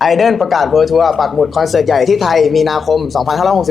ไอเดนประกาศเวอร์ทัวร์ปักหมุดคอนเสิร์ตใหญ่ที่ไทยมีนาคม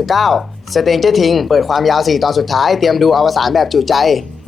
2569 สเตนเจอร์ทิงเปิดความยาว 4 ตอนสุดท้ายเตรียมดูอวสานแบบจุใจ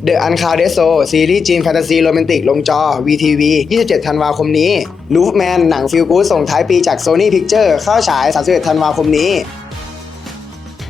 The Unclouded Soul ซีรีส์จีนแฟนตาซีโรแมนติกลงจอ VTV 27 ธันวาคมนี้ l o o f Man หนังฟิลกู d ส่งท้ายปีจาก Sony Picture เข้าฉาย 31 ธันวาคมนี้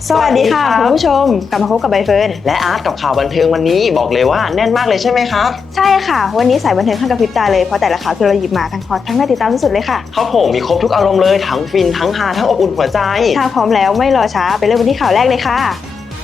สวัสดีค่ะสวัสดีครับคุณผู้ชมกลับมาพบกับใบเฟิร์นและอาร์ตกับข่าวบันเทิงวันนี้บอกเลยว่าแน่นมากเลยใช่ไหมครับ ใช่ค่ะ วันนี้สายบันเทิงข้างกับพริบตาเลยเพราะแต่ละข่าวที่เราหยิบมาทั้งฮอตทั้งน่าติดตามที่สุดเลยค่ะเขาผมมีครบทุกอารมณ์เลยทั้งฟินทั้งฮาทั้งอบอุ่นหัวใจถ้าพร้อมแล้วไม่รอช้าไปเริ่มกันที่ข่าวแรกเลยค่ะ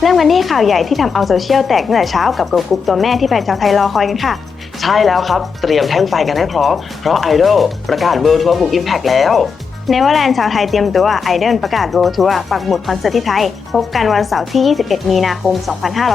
เริ่มกันที่ข่าวใหญ่ที่ทำเอาโซเชียลแตกตั้งแต่เช้ากับเกิร์ลกรุ๊ปตัวแม่ที่แฟนชาวไทยรอคอยกันค่ะใช่แล้วครับเตรียมแท่งไฟกันให้พร้อมเพราะไอดอลประกาศเวิร์ทัวร์บุกอิมแพกแล้ว เนเวอร์แลนด์ชาวไทยเตรียมตัวไอเดนประกาศโรทัวร์ปักหมุดคอนเสิร์ตที่ไทย พบกันวันเสาร์ที่ 21 มีนาคม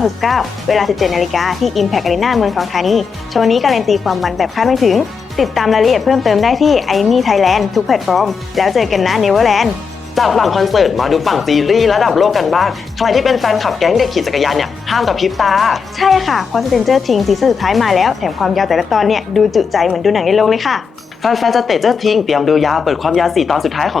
2569 เวลา 17นาฬิกาที่ Impact Arena เมืองทองธานี โชว์นี้การันตีความมันแบบคาดไม่ถึง ติดตามรายละเอียดเพิ่มเติมได้ที่ i m e Thailand ทุกแพลตฟอร์ม แล้วเจอกันนะเนเวอร์แลนด์จากฝั่งคอนเสิร์ตมาดูฝั่งซีรีส์ระดับโลกกันบ้าง ใครที่เป็นแฟนขับแก๊งเด็กขี่จักรยานเนี่ย ห้ามกับพริบตา ใช่ค่ะเพราะ Stranger Things ซีซั่นสุดท้ายมาแล้วแถมความยาวแต่ละตอนเนี่ยดูจุใจเหมือนดูหนังในโรงเลยค่ะ แฟนๆสเตจเจอร์ทิงเตรียมดูยาวเปิดความยาว 4 ตอนสุดท้ายขอ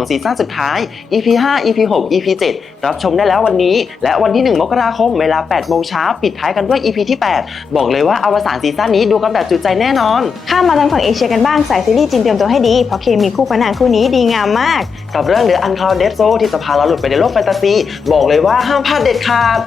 งซีซั่นสุดท้าย EP 5 EP 6 EP 7 รับชมได้แล้ววันนี้ และวันที่ 1 มกราคม เวลา 8 โมงเช้า ปิดท้ายกันด้วย EP ที่ 8 บอกเลยว่าอวสานซีซั่นนี้ดูกันแบบจุใจแน่นอน ข้ามมาทางฝั่งเอเชียกันบ้าง สายซีรีส์จีนเตรียมตัวให้ดี เพราะเคมีคู่พระนางคู่นี้ดีงามมาก กับเรื่อง The Unclouded Soul ที่จะพาเราหลุดไปในโลกแฟนตาซี บอกเลยว่าห้ามพลาดเด็ดขาด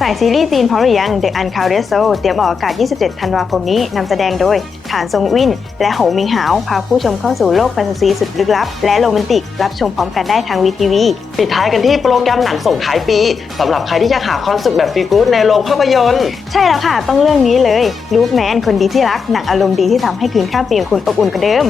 สายซีรีส์จีนพร้อมหรือยัง The Unclouded Soul เตรียมออกอากาศ 27 ธันวาคมนี้ นำแสดงโดยฐานซงวิน และโหมิงหาว พาผู้ชมเข้าสู่โลกแฟนตาซีสุดลึกลับ และโรแมนติก รับชมพร้อมกันได้ทางวีทีวีปิดท้ายกันที่โปรแกรมหนังส่งท้ายปีสำหรับใครที่อยากหาความสุขแบบฟีลกู๊ดในโรงภาพยนตร์ ใช่แล้วค่ะ ต้องเรื่องนี้เลยลูกแมนคนดีที่รักหนังอารมณ์ดีที่ทำให้คืนข้ามปีของคุณอบอุ่นกว่าเดิม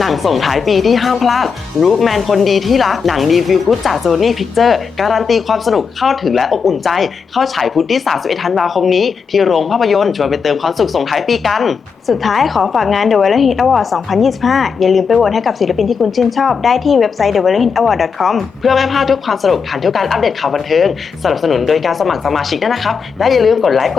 หนังส่งท้ายปีที่ห้ามพลาดรูปแมนคนดีที่รัก หนังดีฟิลกู๊ดจากโซนี่พิกเจอร์การันตีความสนุกเข้าถึงและอบอุ่นใจ เข้าฉายพุธที่ 31 ธันวาคมนี้ ที่โรงภาพยนตร์ชวนไปเติมความสุขส่งท้ายปีกัน สุดท้ายขอฝากงาน The Violent Hit Award 2025 อย่าลืมไปโหวตให้กับศิลปินที่คุณชื่นชอบ ได้ที่เว็บไซต์ theviolentHitAward.com เพื่อไม่พลาดทุกความสนุกทันทุกการอัปเดตข่าวบันเทิงสนับสนุนโดยการสมัครสมาชิกด้วยนะครับและอย่าลืมกดไลค์ก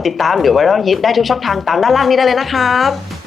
ดติดตามเดี๋ยวไวรัลฮิตได้ทุกช่องทางตามด้านล่างนี้ได้เลยนะครับ